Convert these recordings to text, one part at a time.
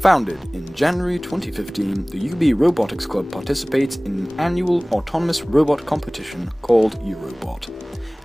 Founded in January 2015, the UB Robotics Club participates in an annual autonomous robot competition called Eurobot.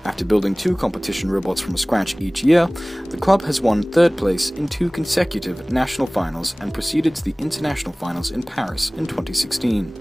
After building two competition robots from scratch each year, the club has won third place in two consecutive national finals and proceeded to the international finals in Paris in 2016.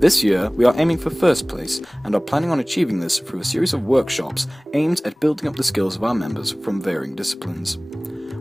This year, we are aiming for first place and are planning on achieving this through a series of workshops aimed at building up the skills of our members from varying disciplines.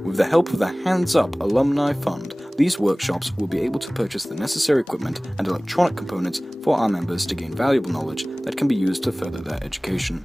With the help of the Hands Up Alumni Fund, these workshops will be able to purchase the necessary equipment and electronic components for our members to gain valuable knowledge that can be used to further their education.